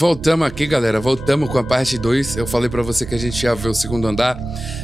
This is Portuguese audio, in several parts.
Voltamos aqui, galera. Voltamos com a parte 2. Eu falei pra você que a gente ia ver o segundo andar.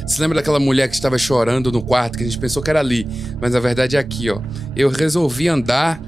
Você lembra daquela mulher que estava chorando no quarto, que a gente pensou que era ali, mas na verdade é aqui, ó. Eu resolvi andar,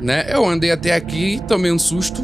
né? Eu andei até aqui, tomei um susto.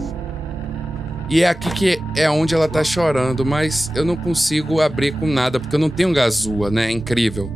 E é aqui que é onde ela tá chorando, mas eu não consigo abrir com nada, porque eu não tenho gazua, né? É incrível.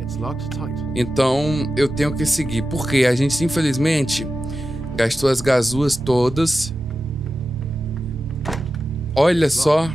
Então eu tenho que seguir. Porque a gente, infelizmente, gastou as gazuas todas Olha só.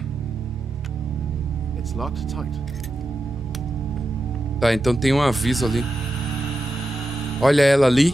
Tá, então tem um aviso ali. Olha ela ali.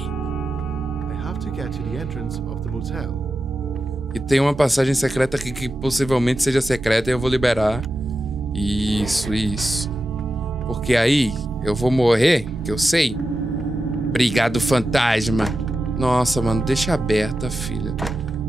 E tem uma passagem secreta aqui que possivelmente seja secreta e eu vou liberar. Isso, isso. Porque aí eu vou morrer, que eu sei. Obrigado, fantasma. Nossa, mano, deixa aberta, filha.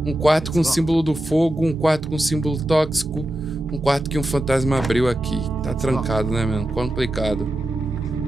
Um quarto com símbolo do fogo, um quarto com símbolo tóxico, um quarto que um fantasma abriu aqui. Tá trancado, né, mano? Complicado.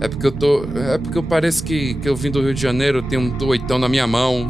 É porque eu tô. É porque eu pareço que, que eu vim do Rio de Janeiro, tenho um oitão na minha mão.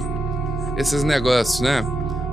Esses negócios, né?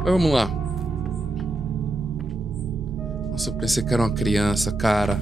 Mas vamos lá. Nossa, eu pensei que era uma criança, cara.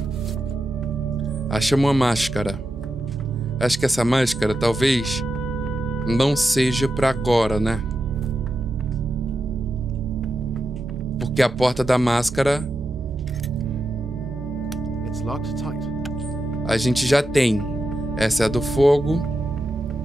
Achamos uma máscara. Acho que essa máscara talvez não seja para agora, né? Porque a porta da máscara. A gente já tem. Essa é a do fogo,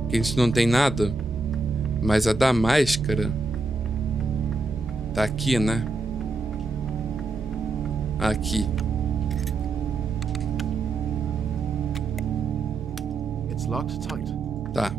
que a gente não tem nada. Mas a da máscara. Tá aqui, né? Aqui. Tá.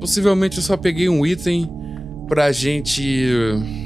Possivelmente eu só peguei um item pra gente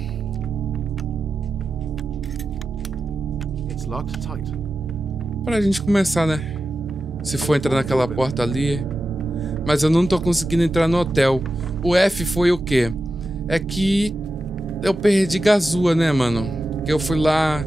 Pra gente começar, né? Se for entrar naquela porta ali. Mas eu não tô conseguindo entrar no hotel. O F foi o quê? É que eu perdi Gazua, né, mano? Que eu fui lá,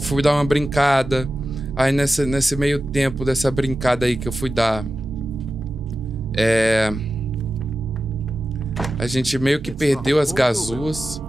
fui dar uma brincada. Aí nesse, nesse meio tempo dessa brincada aí que eu fui dar. É. A gente meio que perdeu as gazuas.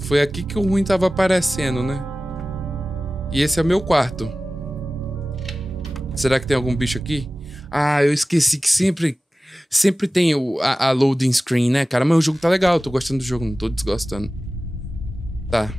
Foi aqui que o ruim tava aparecendo, né? E esse é o meu quarto. Será que tem algum bicho aqui? Ah, eu esqueci que sempre sempre tem o, a, a, loading screen, né, cara? Mas o jogo tá legal, tô gostando do jogo, não tô desgostando. Tá.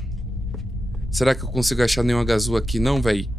Será que eu consigo achar nenhuma gazua aqui? Não, véi.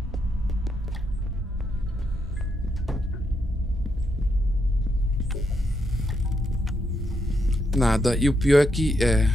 Nada. E o pior é que... É...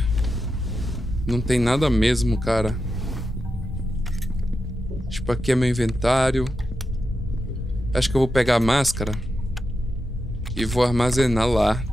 Não tem nada mesmo, cara. Tipo, aqui é meu inventário. Acho que eu vou pegar a máscara. E vou armazenar lá.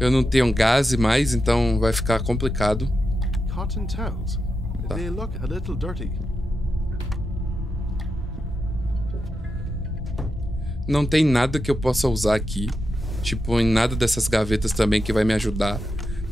Eu não tenho gás mais, então vai ficar complicado. Cotton towels. Tá. They look a little dirty. Não tem nada que eu possa usar aqui. Tipo, em nada dessas gavetas também que vai me ajudar.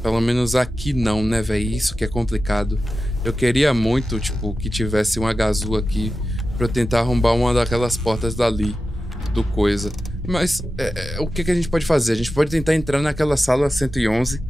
Pelo menos aqui não, né, velho? Isso que é complicado. Eu queria muito, tipo, que tivesse um Agazu aqui pra eu tentar arrombar uma daquelas portas dali, do coisa. Mas é, é, o que, que a gente pode fazer? A gente pode tentar entrar naquela sala 111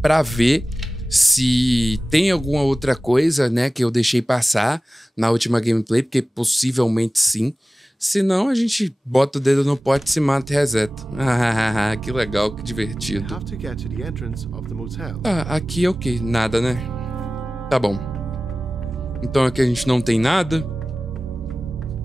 pra ver se tem alguma outra coisa, né, que eu deixei passar na última gameplay, porque possivelmente sim. Se não, a gente bota o dedo no pote, se mata e reseta. Ah, que legal, que divertido. Ah, aqui é o que? Nada, né? Tá bom. Então aqui a gente não tem nada.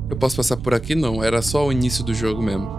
Eu posso passar por aqui? Não, era só o início do jogo mesmo.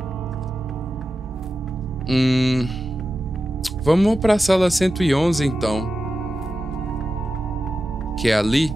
Hum... Vamos pra sala 111, então. Que é ali.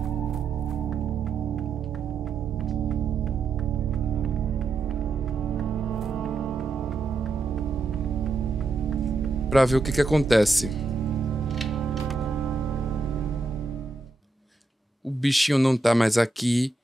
Para ver o que, que acontece. O bichinho não tá mais aqui.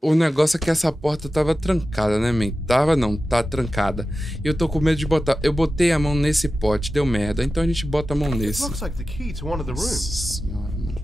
O negócio é que essa porta tava trancada, né, man? Tava não, tá trancada. E eu tô com medo de botar. Eu botei a mão nesse pote, deu merda. Então a gente bota a mão nesse. Nossa senhora, mano.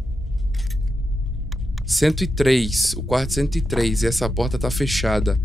103, o quarto 103. E essa porta tá fechada.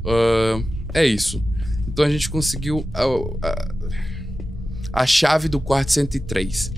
Uh, é isso. Então a gente conseguiu. Uh, uh, a chave do quarto 103.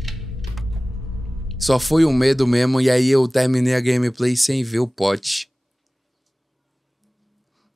Só foi um medo mesmo, e aí eu terminei a gameplay sem ver o pote.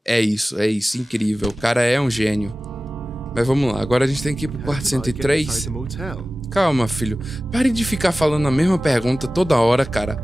É isso, é isso, incrível. O cara é um gênio. Mas vamos lá, agora a gente tem que ir pro quarto 103. Calma, filho. Pare de ficar falando a mesma pergunta toda hora, cara.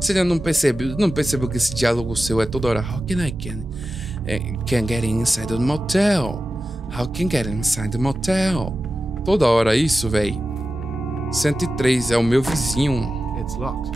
Você já não percebeu, não percebeu que esse diálogo seu é toda hora. How can I can, uh, can get inside the motel? How can get inside the motel? Toda hora isso, véi. 103 é o meu vizinho. It's locked.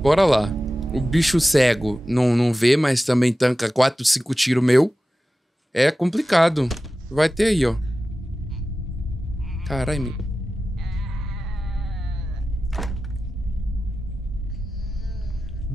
Bora lá. O bicho cego não, não vê, mas também tanca 4, 5 tiros meu. É complicado. Vai ter aí, ó. Caralho.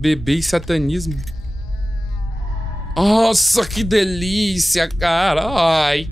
Bebê e satanismo. Nossa, que delícia, cara. Ai.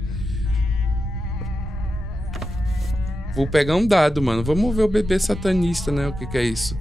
Vou pegar um dado, mano. Vamos ver o bebê satanista, né? O que, que é isso?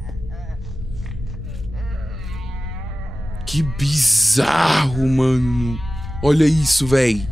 Que bizarro, mano. Olha isso, véi.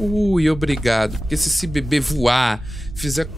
Ui, obrigado. Porque se esse bebê voar, fizer.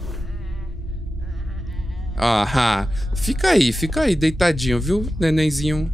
Aham. Fica aí, fica aí, deitadinho, viu, nenenzinho?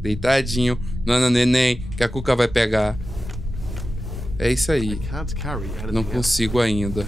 Deitadinho. Nana neném, que a Cuca vai pegar. É isso aí. Não consigo ainda.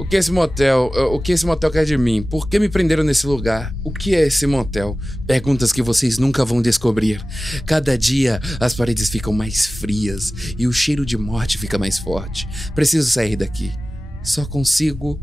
O que esse motel, eh, o que esse motel quer de mim? Por que me prenderam nesse lugar? O que é esse motel? Perguntas que vocês nunca vão descobrir. Cada dia as paredes ficam mais frias e o cheiro de morte fica mais forte. Preciso sair daqui. Só consigo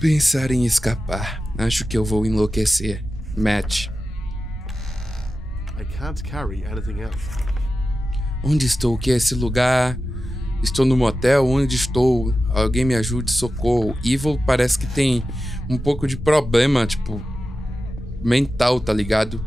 pensar em escapar. Acho que eu vou enlouquecer. Matt. Onde estou? O que é esse lugar? Estou no motel? Onde estou? Alguém me ajude, socorro. Evil parece que tem um pouco de problema, tipo, mental, tá ligado?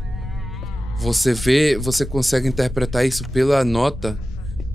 Você vê, você consegue interpretar isso pela nota,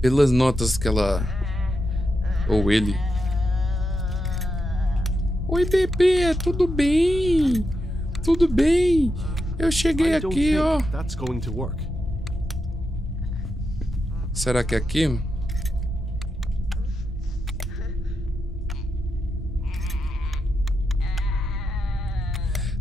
pelas notas que ela. Ou ele. Oi, bebê, tudo bem? Tudo bem? Eu cheguei aqui, ó. Será que é aqui?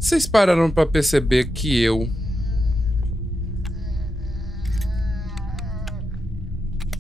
Vocês pararam para perceber que eu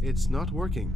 It's not working.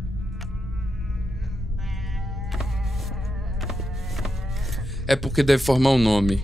É porque deve formar um nome.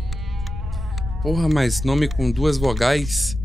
Porra, mas nome com duas vogais,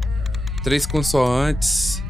três consoantes.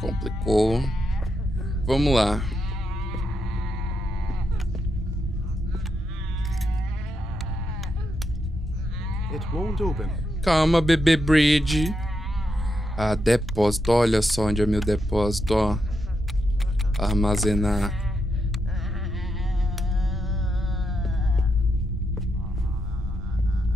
Complicou. Vamos lá. Calma, bebê Bridge. Ah, depósito. Olha só onde é meu depósito, ó. Armazenar.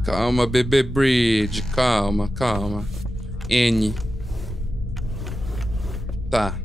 Calma, bebê Bridge. Calma, calma. N. Tá.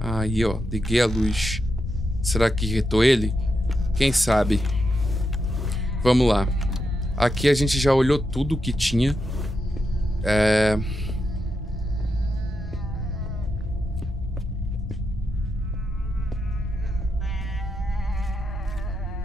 Aí, ó. Liguei a luz. Será que irritou ele? Quem sabe? Vamos lá. Aqui a gente já olhou tudo que tinha. É...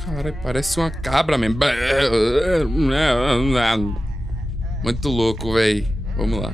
Cara, parece uma cabra mesmo. Muito louco, véi. Vamos lá.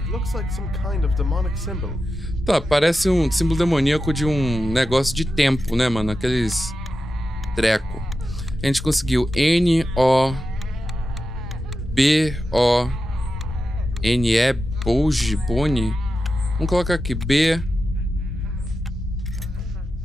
Tá, parece um símbolo demoníaco de um negócio de tempo, né, mano? Aqueles treco. A gente conseguiu N, O, B, O, N, E, Bouge, Boni. Vamos colocar aqui B,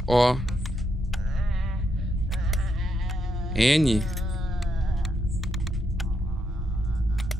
O, N.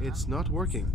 It's not working.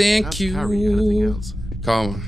Thank you. Calma.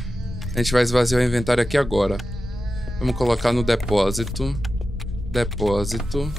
A gente vai esvaziar o inventário aqui agora. Vamos colocar no depósito. Depósito.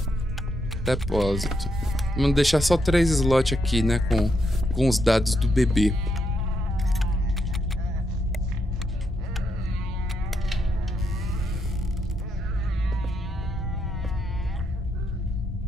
Depósito. Vamos deixar só três slots aqui, né? Com, com os dados do bebê.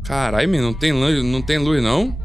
Caralho, não tem não tem luz não?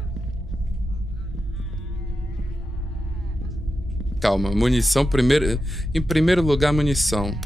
Calma, munição primeiro, em primeiro lugar munição.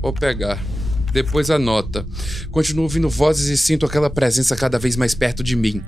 Vou pegar. Depois a nota. Continuo ouvindo vozes e sinto aquela presença cada vez mais perto de mim.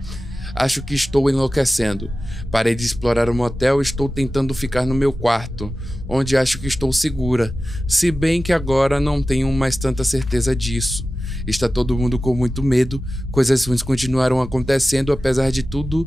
Acho que estou enlouquecendo. Parei de explorar o motel e estou tentando ficar no meu quarto, onde acho que estou segura, se bem que agora não tenho mais tanta certeza disso. Está todo mundo com muito medo, coisas ruins continuaram acontecendo, apesar de tudo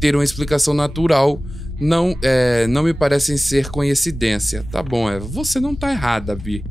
ter uma explicação natural. Não, é, não me parecem ser coincidência. Tá bom, é, você não tá errada, Vi.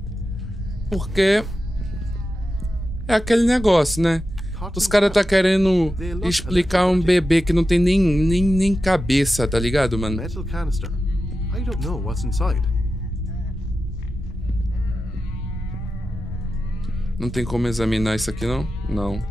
Porque é aquele negócio, né? Os caras tá querendo explicar um bebê que não tem nem, nem, nem cabeça, tá ligado, mano? Não tem como examinar isso aqui, não? Não.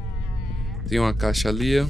Tem uma caixa ali.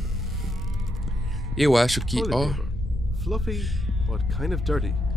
Eu acho que... Ó.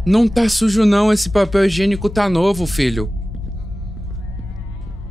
Não tá sujo, não. Esse papel higiênico tá novo, filho.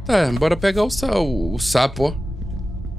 Tá, bora pegar o, o, o sapo, ó.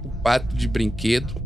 O pato de brinquedo.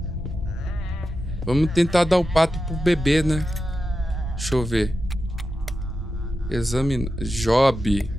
Vamos tentar dar o pato pro bebê, né? Deixa eu ver. Examinar. Job.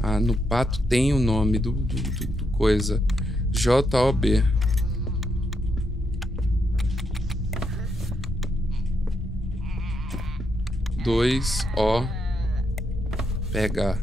Ah, no pato tem o nome do, do, do, do coisa. J-O-B. Dois O pegar.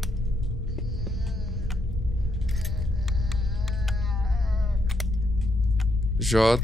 J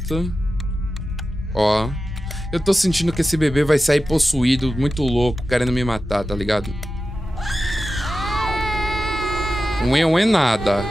O Eu tô sentindo que esse bebê vai sair possuído, muito louco, querendo me matar, tá ligado? Ué, ué, nada.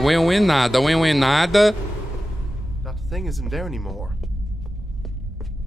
Ué, ué, nada. Ué, ué, nada.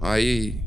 Aí.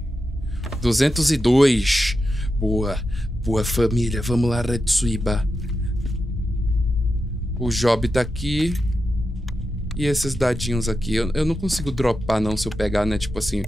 202. Boa. Boa, família. Vamos lá, Retsuiba. O Job tá aqui. E esses dadinhos aqui. Eu, eu não consigo dropar, não, se eu pegar, né? Tipo assim,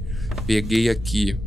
peguei aqui.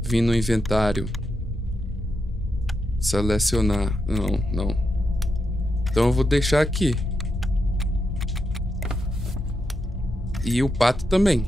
Vim no inventário. Selecionar. Não, não. Então eu vou deixar aqui. E o pato também.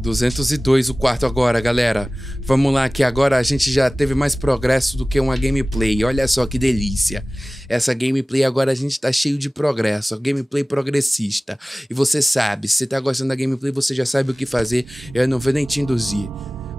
Duzentos e dois o quarto agora, galera. Vamos lá que agora a gente já teve mais progresso do que uma gameplay. Olha só que delícia. Essa gameplay agora a gente tá cheio de progresso. Gameplay progressista. E você sabe, se você tá gostando da gameplay, você já sabe o que fazer. Eu não vou nem te induzir.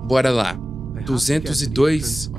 Bora lá. 202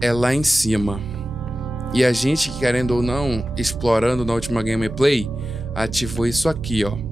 é lá em cima. E a gente, querendo ou não, explorando na última gameplay, ativou isso aqui, ó.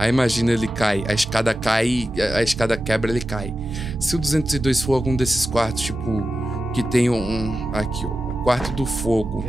Aí imagina ele cai, a escada cai, a escada quebra, ele cai. Se o 202 for algum desses quartos, tipo, que tem um. Aqui, ó. O quarto do fogo.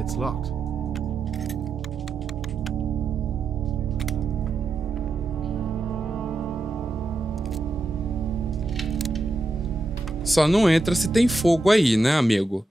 Só não entra se tem fogo aí, né, amigo?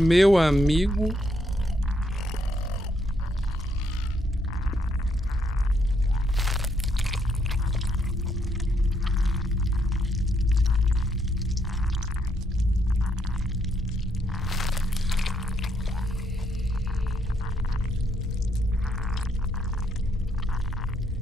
Meu amigo.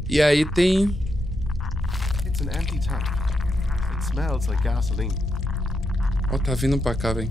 E aí tem. It's an empty tank. It smells like gasoline. Ó, oh, tá vindo pra cá, velho.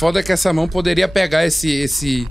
Foda que essa mão poderia pegar esse esse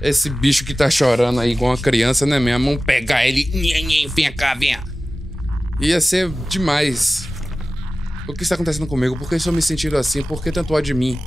esse bicho que tá chorando aí igual uma criança, né? Minha mão pegar ele, vem cá, vem. Ia ser demais. O que está acontecendo comigo? Por que estou me sentindo assim? Por que tanto ódio de mim?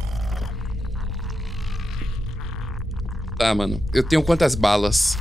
Tá, mano. Eu tenho quantas balas?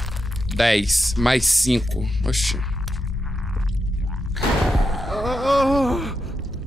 10 mais 5. Oxi.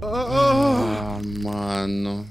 Ah, mano.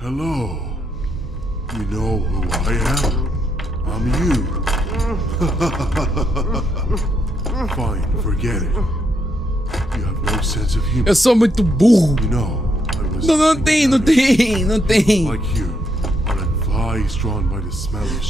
Hello. You know who I am? I'm you. Fine, forget it. You have no sense of humor. Eu sou muito burro. You know, Não, não tem, não tem, não tem.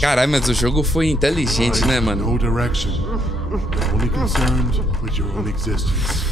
Caralho, mas o jogo foi inteligente, né, mano? No direction. You're only concerned with your own existence.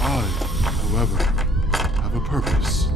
I, however, have a purpose.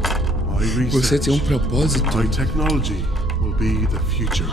My Você tem um propósito. my technology will be the future.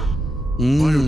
Hum.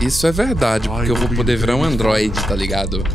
Isso é verdade, porque eu vou poder virar um android, tá ligado?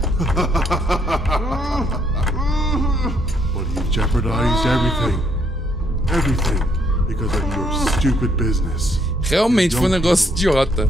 Realmente foi um negócio idiota.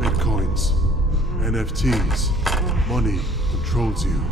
Bitcoins, NFTs, money controls you.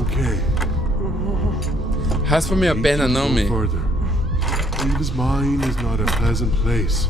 Okay. Raspa minha perna não, me. Eva's mind is not a pleasant place,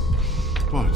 but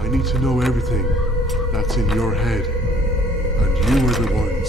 I need to know everything that's in your head. And you are the ones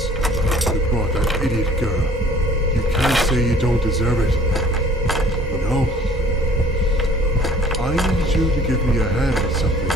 who brought that idiot girl. You can't say you don't deserve it. You know? I need you to give me a hand with something.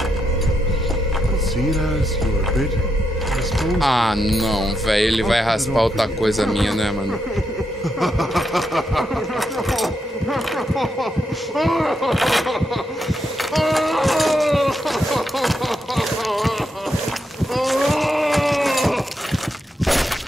And seeing as you're a bit Ah, não, velho. Ele vai raspar outra coisa minha, né, mano?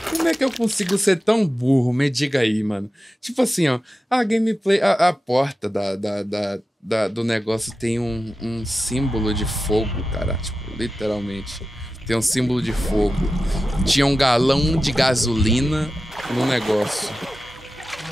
Como é que eu consigo ser tão burro? Me diga aí, mano. Tipo assim, ó. A gameplay. A, a porta da, da, da, da- do negócio tem um, um símbolo de fogo, cara. Tipo, literalmente. Tem um símbolo de fogo. Tinha um galão de gasolina no negócio.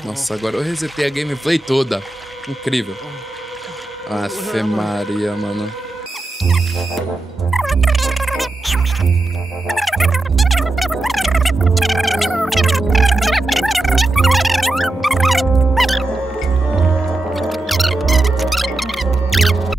Nossa, agora eu resetei a gameplay toda. Incrível. Afe Maria, mano.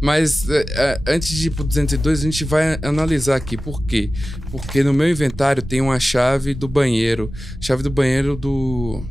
Mas é, é, antes de ir pro 202, a gente vai analisar aqui. Por quê? Porque no meu inventário tem uma chave do banheiro. Chave do banheiro do.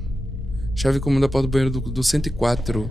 Chave comum da porta do banheiro do, do 104.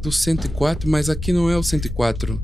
Do 104, mas aqui não é o 104.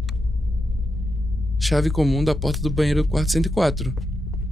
Chave comum da porta do banheiro do quarto 104.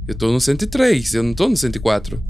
Eu tô no 103, eu não tô no 104.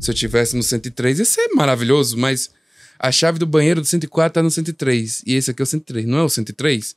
Se eu tivesse no 103, ia ser maravilhoso, mas a chave do banheiro do 104 tá no 103. E esse aqui é o 103. Não é o 103?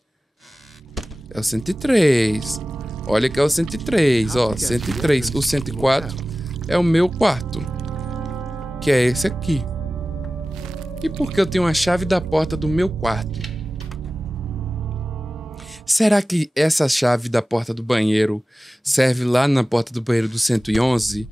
É o 103. Olha que é o 103, ó. 103. O 104 é o meu quarto. Que é esse aqui. E por que eu tenho a chave da porta do meu quarto? Será que essa chave da porta do banheiro serve lá na porta do banheiro do 111?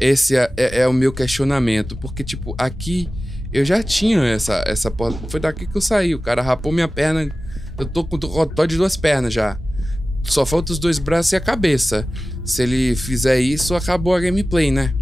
Esse é, é- é o meu questionamento. Porque, tipo, aqui eu já tinha essa, essa porta. Foi daqui que eu saí. O cara rapou minha perna. Eu tô com rotó de duas pernas já. Só falta os dois braços e a cabeça. Se ele fizer isso, acabou a gameplay, né?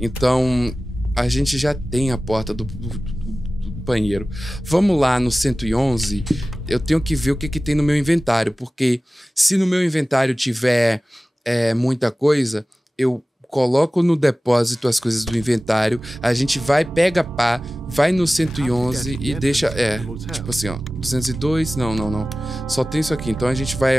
Então, a gente já tem a porta do, do- do- banheiro. Vamos lá no 111. Eu tenho que ver o que, que tem no meu inventário. Porque se no meu inventário tiver é, muita coisa, eu coloco no depósito as coisas do inventário. A gente vai, pega pá, vai no 111 e deixa. É, tipo assim, ó. 202. Não, não, não. Só tem isso aqui. Então a gente vai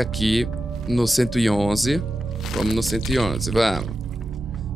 aqui no 111. Vamos no 111, vamos.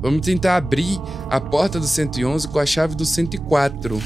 Vamos tentar abrir a porta do 111 com a chave do 104.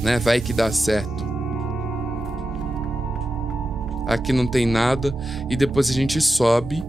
Né? Vai que dá certo. Aqui não tem nada. E depois a gente sobe.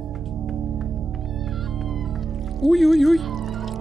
Ui, ui, ui.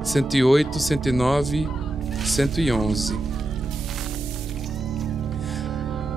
108, 109, 111.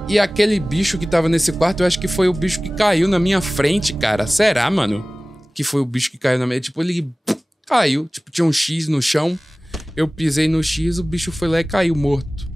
E aquele bicho que tava nesse quarto, eu acho que foi o bicho que caiu na minha frente, cara. Será, mano? Que foi o bicho que caiu na minha. Tipo, ele caiu. Tipo, tinha um X no chão. Eu pisei no X, o bicho foi lá e caiu morto.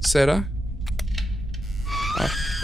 Será? Ah.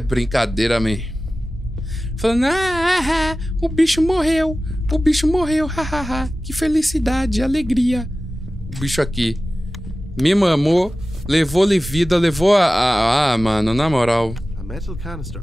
É brincadeira, man. Falando, ah, ah, ah, o bicho morreu. O bicho morreu, hahaha. que felicidade, alegria. O bicho aqui me mamou, levou-lhe vida, levou a, a, a. mano, na moral. A metal canister.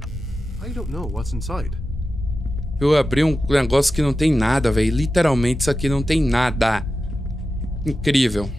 I don't know what's inside. Eu abri um negócio que não tem nada, velho. Literalmente isso aqui não tem nada. Incrível.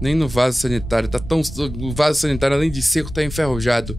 Nem no vaso sanitário. Tá tão. O vaso sanitário, além de seco, tá enferrujado.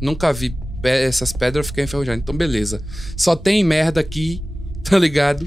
Nunca vi essas pedras ficar enferrujadas. Então, beleza. Só tem merda aqui, tá ligado?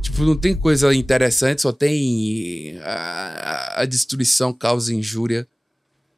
Tipo, não tem coisa interessante, só tem a, a destruição, causa injúria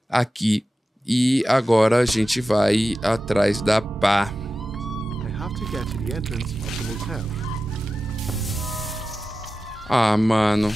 aqui. E agora a gente vai atrás da pá. Ah, mano.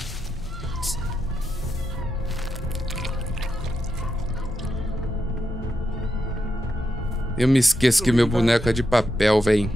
Eu me esqueço que meu boneco é de papel, velho.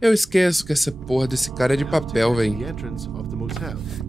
Eu esqueço que essa porra desse cara é de papel, velho.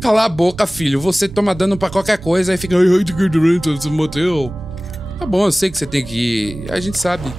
Cala a boca, filho. Você toma dano pra qualquer coisa e fica. Tá bom, eu sei que você tem que ir. A gente sabe.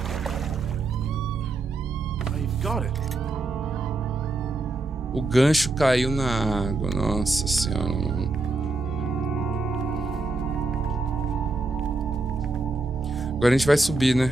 Gancho caiu na água. Nossa senhora. Agora a gente vai subir, né?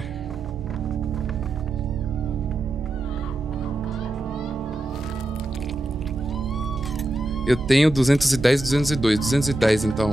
Eu tenho 210, 202. 210, então.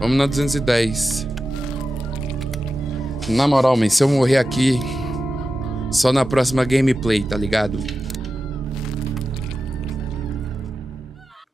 Vamos na 210. Na moral, man, se eu morrer aqui, só na próxima gameplay, tá ligado?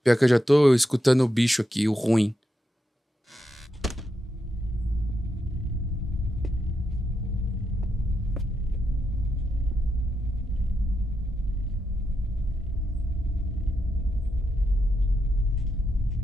Pior que eu já tô escutando o bicho aqui, o ruim.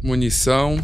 Munição.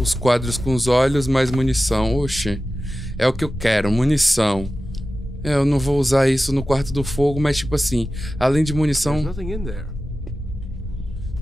Os quadros com os olhos, mais munição. Oxe, é o que eu quero, munição. Eu não vou usar isso no quarto do fogo, mas tipo assim, além de munição...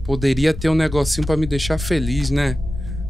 Poderia ter um negocinho pra me deixar feliz, né?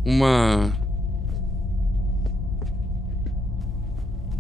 Uma...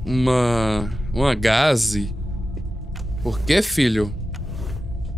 Uma... Uma gase. Por que, filho?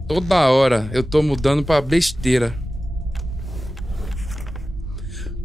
Toda hora eu tô mudando pra besteira.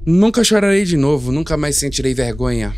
Nunca chorarei de novo, nunca mais sentirei vergonha.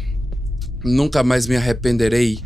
Nunca mais me arrependerei.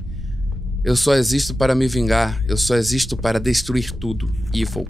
Eu só existo para me vingar, eu só existo para destruir tudo. Evil.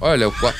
Olha, o quarto.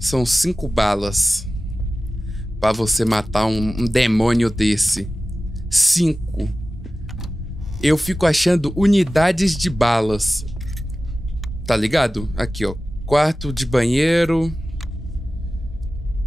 São cinco balas para você matar um, um demônio desse. Cinco. Eu fico achando unidades de balas. Tá ligado? Aqui, ó. Quarto de banheiro.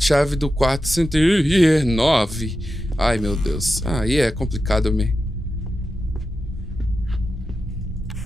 Chave do quarto 109. Ai, meu Deus. Aí é complicado mesmo.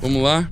Vamos lá.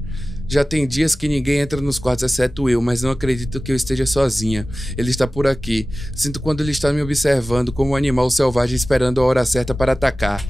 Já tem dias que ninguém entra nos quartos exceto eu, mas não acredito que eu esteja sozinha. Ele está por aqui. Sinto quando ele está me observando como um animal selvagem esperando a hora certa para atacar.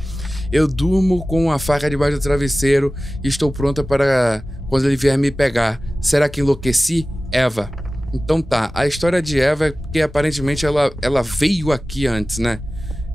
Eu durmo com uma faca debaixo do travesseiro e estou pronta para quando ele vier me pegar. Será que enlouqueci? Eva. Então tá, a história de Eva é porque aparentemente ela, ela veio aqui antes, né?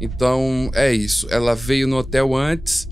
Então é isso. Ela veio no hotel antes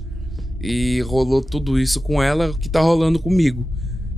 e rolou tudo isso com ela que tá rolando comigo.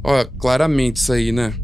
Ó, claramente isso aí, né?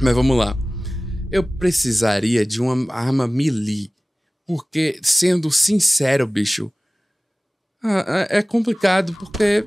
Mas vamos lá. Eu precisaria de uma arma melee. Porque, sendo sincero, bicho, é complicado porque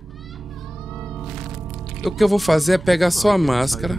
o que eu vou fazer é pegar só a máscara.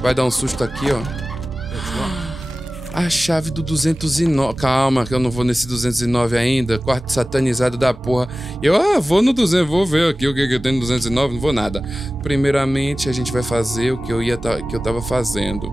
Vai dar um susto aqui, ó. A chave do 209. Calma, que eu não vou nesse 209 ainda. Quarto satanizado da porra. Eu, ah, vou no 200, vou ver aqui o que, que eu tenho no 209, não vou nada. Primeiramente, a gente vai fazer o que eu ia que eu tava fazendo,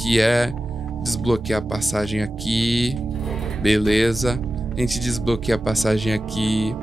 que é desbloquear a passagem aqui. Beleza. A gente desbloqueia a passagem aqui.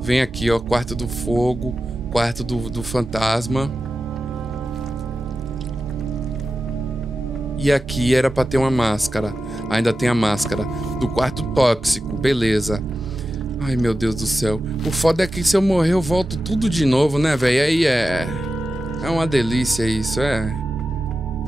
Vem aqui, ó, quarto do fogo, quarto do, do fantasma. E aqui era pra ter uma máscara. Ainda tem a máscara. Do quarto tóxico, beleza. Ai, meu Deus do céu. O foda é que se eu morrer eu volto tudo de novo, né, velho? Aí é... É uma delícia isso, é...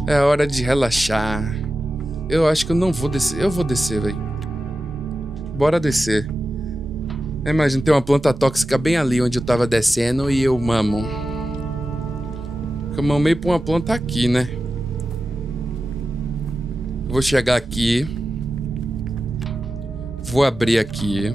É hora de relaxar. Eu acho que eu não vou descer. Eu vou descer, velho. Bora descer. Imagina, tem uma planta tóxica bem ali onde eu tava descendo e eu mamo. Eu mamei pra uma planta aqui, né? Vou chegar aqui. Vou abrir aqui.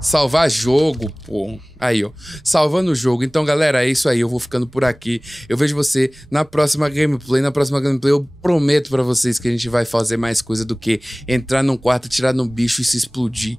Salvar jogo, pô. Aí, ó. Salvando o jogo. Então, galera, é isso aí. Eu vou ficando por aqui. Eu vejo você na próxima gameplay. Na próxima gameplay, eu prometo para vocês que a gente vai fazer mais coisa do que entrar num quarto, tirar num bicho e se explodir.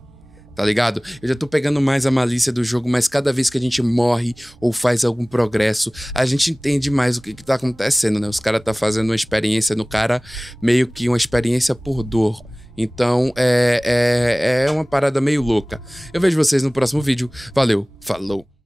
Tá ligado? Eu já tô pegando mais a malícia do jogo, mas cada vez que a gente morre ou faz algum progresso, a gente entende mais o que, que tá acontecendo, né? Os caras tá fazendo uma experiência no cara, meio que uma experiência por dor. Então é, é, é uma parada meio louca. Eu vejo vocês no próximo vídeo. Valeu, falou!